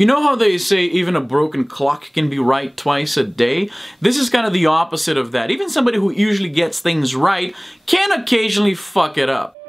You know how they say even a broken clock can be right twice a day? This is kind of the opposite of that. Even somebody who usually gets things right can occasionally fuck it up.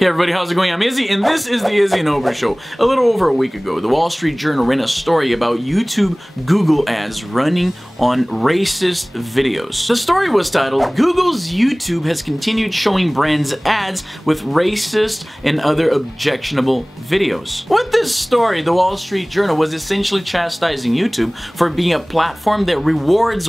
Hey everybody, how's it going? I'm Izzy, and this is the Izzy Nobre Show. A little over a week ago, the Wall Street Journal ran a story about YouTube Google ads running on racist videos. The story was titled, Google's YouTube has continued showing brands ads with racist and other objectionable videos. With this story, the Wall Street Journal was essentially chastising YouTube for being a platform that rewards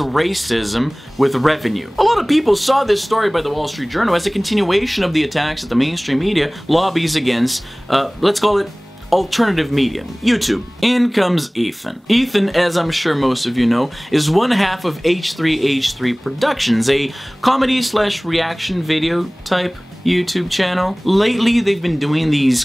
racism with revenue. A lot of people saw this story by the Wall Street Journal as a continuation of the attacks at the mainstream media lobbies against, uh, let's call it alternative medium, YouTube. In comes Ethan. Ethan, as I'm sure most of you know, is one half of H3H3 Productions, a comedy slash reaction video type YouTube channel. Lately, they've been doing these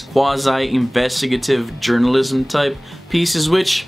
quasi-investigative journalism type pieces, which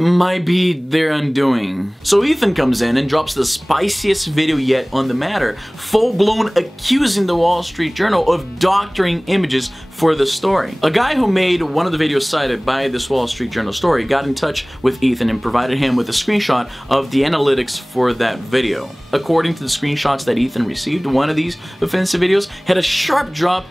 might be their undoing. So Ethan comes in and drops the spiciest video yet on the matter, full-blown accusing the Wall Street Journal of doctoring images for the story. A guy who made one of the videos cited by this Wall Street Journal story got in touch with Ethan and provided him with a screenshot of the analytics for that video. According to the screenshots that Ethan received, one of these offensive videos had a sharp drop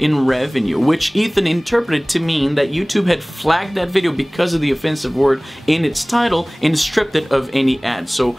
in revenue, which Ethan interpreted to mean that YouTube had flagged that video because of the offensive word in its title and stripped it of any ads. So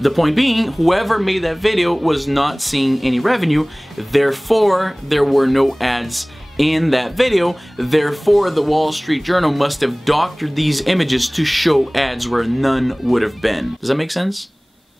the point being, whoever made that video was not seeing any revenue, therefore there were no ads in that video. Therefore, the Wall Street Journal must have doctored these images to show ads where none would have been. Does that make sense?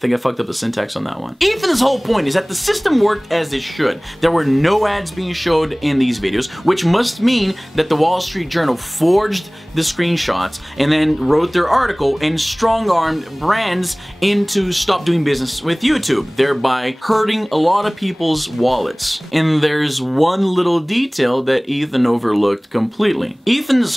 Think I fucked up the syntax on that one. Ethan's whole point is that the system worked as it should. There were no ads being showed in these videos, which must mean that the Wall Street Journal forged the screenshots and then wrote their article and strong-armed brands into stop doing business with YouTube, thereby hurting a lot of people's wallets. And there's one little detail that Ethan overlooked completely. Ethan's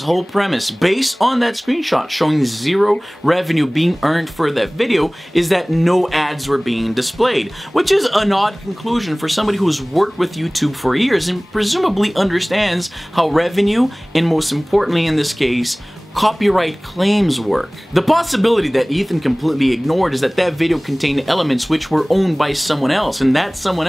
whole premise, based on that screenshot showing zero revenue being earned for that video, is that no no ads were being displayed, which is an odd conclusion for somebody who's worked with YouTube for years and presumably understands how revenue, and most importantly in this case, copyright claims work. The possibility that Ethan completely ignored is that that video contained elements which were owned by someone else and that someone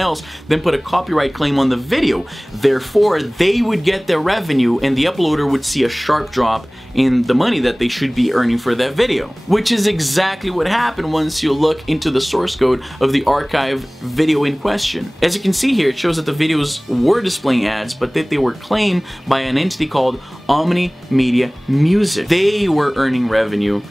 else then put a copyright claim on the video. Therefore, they would get their revenue and the uploader would see a sharp drop in the money that they should be earning for that video. Which is exactly what happened once you look into the source code of the archive video in question. As you can see here, it shows that the videos were displaying ads, but that they were claimed by an entity called Omnia Media Music. They were earning revenue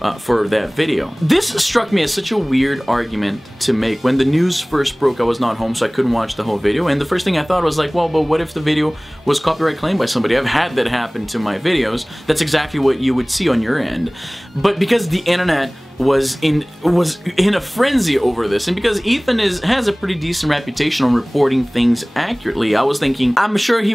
uh, for that video. This struck me as such a weird argument to make. When the news first broke, I was not home, so I couldn't watch the whole video. And the first thing I thought was like, well, but what if the video was copyright claimed by somebody? I've had that happen to my videos. That's exactly what you would see on your end. But because the internet was in was in a frenzy over this. And because Ethan is has a pretty decent reputation on reporting things accurately I was thinking I'm sure he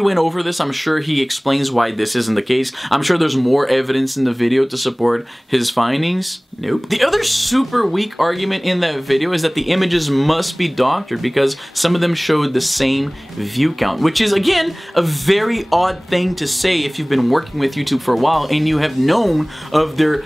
went over this. I'm sure he explains why this isn't the case. I'm sure there's more evidence in the video to support his findings. Nope. The other super weak argument in that video is that the images must be doctored because some of them showed the same view count which is again a very odd thing to say if you've been working with YouTube for a while and you have known of their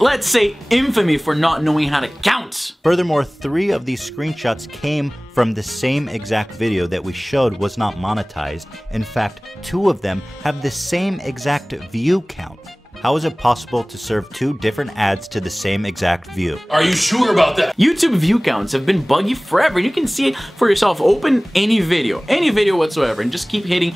let's say, infamy for not knowing how to count. Furthermore, three of these screenshots came from the same exact video that we showed was not monetized. In fact, two of them have the same exact view count. How is it possible to serve two different ads to the same exact view? Are you sure about that? YouTube view counts have been buggy forever. You can see it for yourself. Open any video, any video whatsoever, and just keep hitting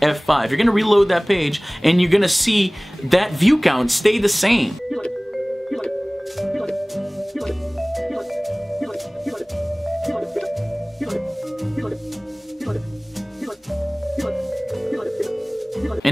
F5. You're gonna reload that page, and you're gonna see that view count stay the same.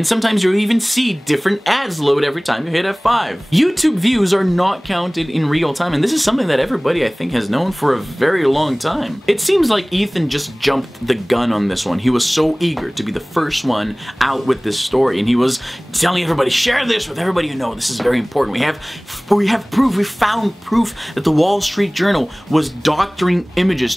And sometimes you'll even see different ads load every time you hit F5. YouTube views are not counted in real time, and this is something that everybody I think has known for a very long time. It seems like Ethan just jumped the gun on this one. He was so eager to be the first one out with this story, and he was telling everybody, share this with everybody you know. This is very important. We have, we have proof, we found proof that the Wall Street Journal was doctoring images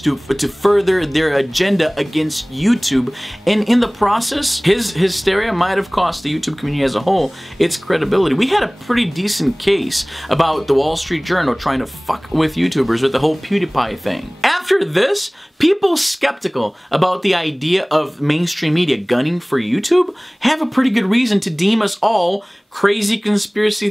to, to further their agenda against YouTube, and in the process, his hysteria might have cost the YouTube community as a whole its credibility. We had a pretty decent case about the Wall Street Journal trying to fuck with YouTubers with the whole PewDiePie thing. After this, people skeptical about the idea of mainstream media gunning for YouTube have a pretty good reason to deem us all crazy conspiracy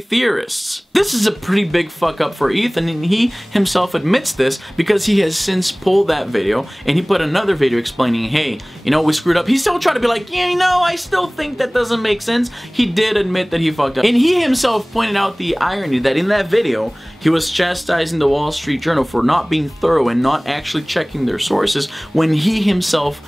theorists. This is a pretty big fuck up for Ethan and he himself admits this because he has since pulled that video and he put another video explaining, hey, you know, we screwed up. He still tried to be like, yeah, you know, I still think that doesn't make sense. He did admit that he fucked up. And he himself pointed out the irony that in that video, he was chastising the Wall Street Journal for not being thorough and not actually checking their sources when he himself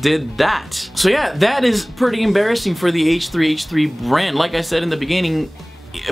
did that. So yeah, that is pretty embarrassing for the H3H3 brand. Like I said in the beginning,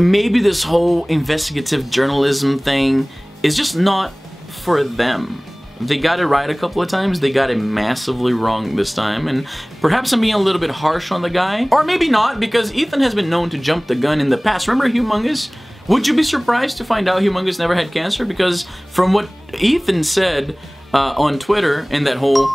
maybe this whole investigative journalism thing is just not for them. They got it right a couple of times, they got it massively wrong this time, and perhaps I'm being a little bit harsh on the guy. Or maybe not, because Ethan has been known to jump the gun in the past. Remember Humongous? Would you be surprised to find out Humongous never had cancer? Because from what Ethan said uh, on Twitter and that whole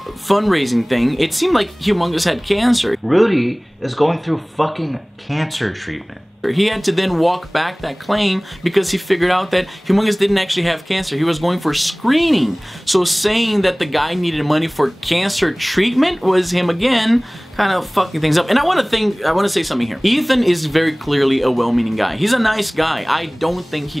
fundraising thing, it seemed like Humongous had cancer. Rudy is going through fucking cancer treatment. He had to then walk back that claim because he figured out that Humongous didn't actually have cancer. He was going for screening. So saying that the guy needed money for cancer treatment was him again kind of fucking things up. And I want to think, I want to say something here. Ethan is very clearly a well-meaning guy. He's a nice guy. I don't think he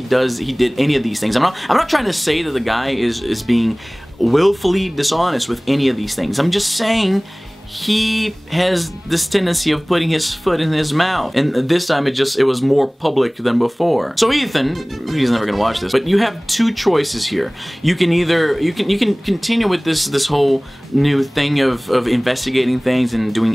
does, he did any of these things. I'm not, I'm not trying to say that the guy is, is being willfully dishonest with any of these things. I'm just saying he has this tendency of putting his foot in his mouth. And this time it just, it was more public than before. So Ethan, he's never gonna watch this, but you have two choices here. You can either, you can you can continue with this this whole new thing of, of investigating things and doing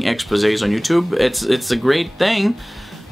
exposés on YouTube. It's, it's a great thing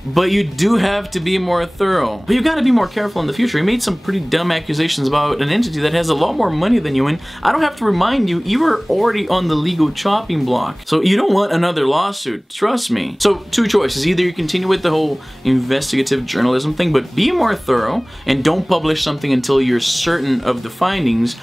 but you do have to be more thorough. But you gotta be more careful in the future. He made some pretty dumb accusations about an entity that has a lot more money than you, and I don't have to remind you, you were already on the legal chopping block. So you don't want another lawsuit, trust me. So two choices, either you continue with the whole investigative journalism thing, but be more thorough and don't publish something until you're certain of the findings,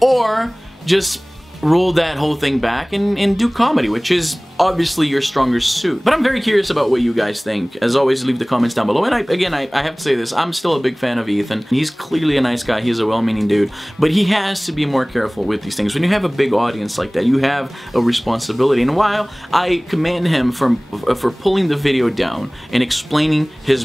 or just roll that whole thing back and, and do comedy, which is obviously your stronger suit. But I'm very curious about what you guys think. As always, leave the comments down below. And I, again, I, I have to say this, I'm still a big fan of Ethan. He's clearly a nice guy, he's a well-meaning dude, but he has to be more careful with these things. When you have a big audience like that, you have a responsibility. And while I commend him from, uh, for pulling the video down and explaining his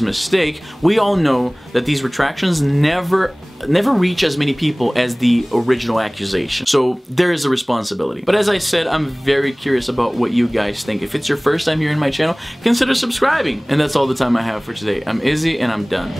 mistake, we all know that these retractions never never reach as many people as the original accusation. So there is a responsibility. But as I said, I'm very curious about what you guys think. If it's your first time here in my channel, consider subscribing. And that's all the time I have for today. I'm Izzy and I'm done.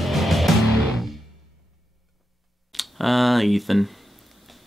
Ah, uh, Ethan.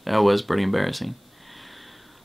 That was pretty embarrassing.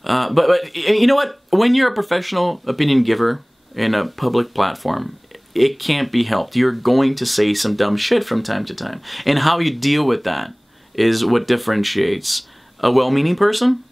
Uh, but, but you know what? When you're a professional opinion giver in a public platform, it can't be helped. You're going to say some dumb shit from time to time. And how you deal with that is what differentiates a well-meaning person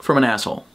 from an asshole.